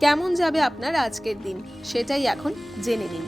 কেমন যাবে আপনার আজকের দিন সেটাই এখন জেনে নিন।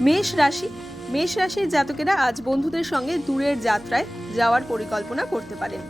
মেষ রাশি, মেষ রাশির জাতকেরা আজ বন্ধুদের সঙ্গে দূরের যাত্রায় যাওয়ার পরিকল্পনা করতে পারেন।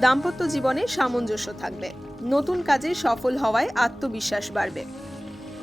দাম্পত্য জীবনে সামঞ্জস্য থাকবে। নতুন কাজে সফল হওয়ায় আত্মবিশ্বাস বাড়বে।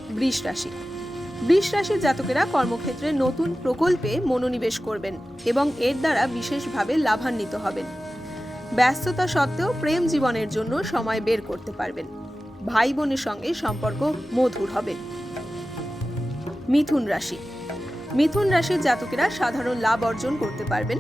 বৃষ রাশি, বৃষ রাশির জাতকেরা কর্মক্ষেত্রে নতুন প্রকল্পে মনোনিবেশ করবেন এবং এর দ্বারা বিশেষভাবে লাভান্বিত হবেন। ব্যস্ততা সত্ত্বেও প্রেম জীবনের জন্য সময় বের করতে পারবেন। ভাই বোনের সঙ্গে সম্পর্ক মধুর হবে। মিথুন রাশি। মিথুন রাশির জাতকেরা সাধারণ লাভ অর্জন করতে পারবেন।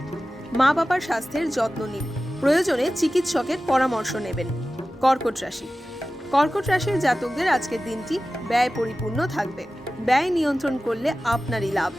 মা বাবার স্বাস্থ্যের যত্ন নিন। প্রয়োজনে চিকিৎসকের পরামর্শ নেবেন। কর্কট রাশি। কর্কট রাশির জাতকদের আজকের দিনটি ব্যয় পরিপূর্ণ থাকবে। ব্যয় নিয়ন্ত্রণ করলে আপনারই লাভ।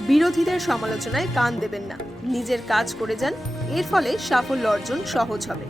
বিরোধীদের সমালোচনায় কান দেবেন না। নিজের কাজ করে যান। এর ফলে সাফল্য অর্জন সহজ হবে।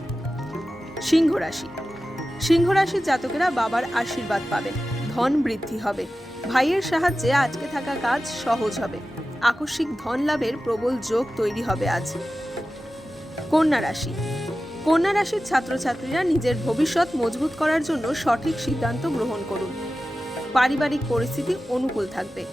সিংহ রাশি। সিংহ রাশির জাতকেরা বাবার আশীর্বাদ পাবেন। ধন বৃদ্ধি হবে। ভাইয়ের সাহায্যে আটকে থাকা কাজ সহজ হবে। আকস্মিক ধন লাভের প্রবল যোগ তৈরি হবে আজ। কন্যা রাশি। কন্যা রাশির ছাত্রছাত্রীরা নিজের ভবিষ্যৎ মজবুত করার জন্য সঠিক সিদ্ধান্ত গ্রহণ করুন। পারিবারিক পরিস্থিতি অনুকূল থাকবে।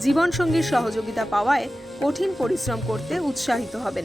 জীবনসঙ্গীর সহযোগিতা পাওয়ায় কঠিন পরিশ্রম করতে উৎসাহিত হবেন।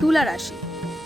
তুলা রাশি।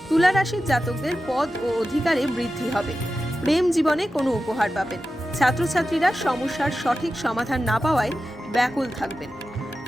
তুলা রাশির জাতকদের পদ ও অধিকারে বৃদ্ধি হবে। প্রেম জীবনে কোনো উপহার পাবেন। ছাত্রছাত্রীরা সমস্যার সঠিক সমাধান না পাওয়ায় ব্যাকুল থাকবেন।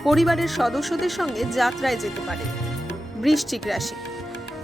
পরিবারের সদস্যদের সঙ্গে যাত্রায় যেতে পারেন বৃশ্চিক রাশি।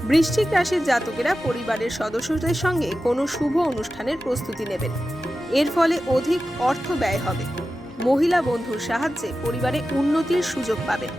বৃশ্চিক রাশির জাতকেরা পরিবারের সদস্যদের সঙ্গে কোনো শুভ অনুষ্ঠানের প্রস্তুতি নেবেন। এর ফলে অধিক অর্থ ব্যয় হবে। মহিলা বন্ধুর সাহায্যে পরিবারে উন্নতির সুযোগ পাবেন।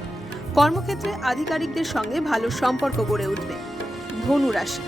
কর্মক্ষেত্রে আধিকারিকদের সঙ্গে ভালো সম্পর্ক গড়ে উঠবে। ধনু রাশি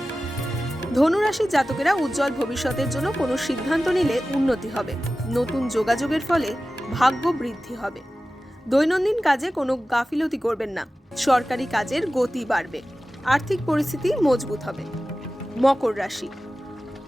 ধনু রাশির জাতকেরা উজ্জ্বল ভবিষ্যতের জন্য কোনো সিদ্ধান্ত নিলে উন্নতি হবে। নতুন যোগাযোগের ফলে ভাগ্য বৃদ্ধি হবে। দৈনন্দিন কাজে কোনো গাফিলতি করবেন না। সরকারি কাজের গতি বাড়বে। আর্থিক পরিস্থিতি মজবুত হবে। মকর রাশি।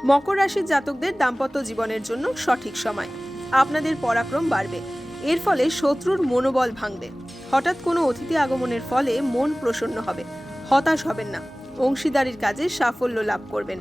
মকর রাশির জাতকদের দাম্পত্য জীবনের জন্য সঠিক সময়। আপনাদের পরাক্রম বাড়বে। এর ফলে শত্রুর মনোবল ভাঙবে। হঠাৎ কোনো অতিথি আগমনের ফলে মন প্রসন্ন হবে। হতাশ হবেন না। অংশীদারির কাজে সাফল্য লাভ করবেন।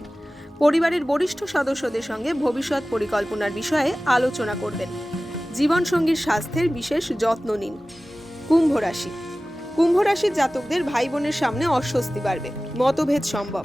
পরিবারের বরিষ্ঠ সদস্যদের সঙ্গে ভবিষ্যৎ পরিকল্পনার বিষয়ে আলোচনা করবেন। জীবনসঙ্গীর স্বাস্থ্যের বিশেষ যত্ন নিন। কুম্ভ রাশি। কুম্ভ রাশির জাতকদের ভাই বোনের সামনে অস্বস্তি বাড়বে। মতভেদ সম্ভব।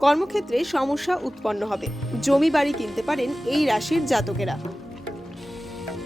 কর্মক্ষেত্রে সমস্যা উৎপন্ন হবে। জমি বাড়ি কিনতে পারেন এই রাশির জাতকেরা।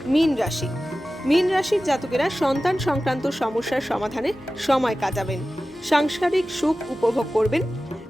মীন রাশি। মীন রাশির জাতকেরা সন্তান সংক্রান্ত সমস্যার সমাধানে সময় কাটাবেন। সাংসারিক সুখ উপভোগ করবেন।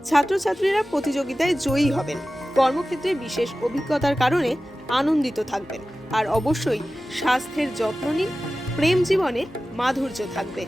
ছাত্রছাত্রীরা প্রতিযোগিতায় জয়ী হবেন। কর্মক্ষেত্রে বিশেষ অভিজ্ঞতার কারণে আনন্দিত থাকবেন। আর অবশ্যই স্বাস্থ্যের যত্ন নিন, প্রেম জীবনে মাধুর্য থাকবে।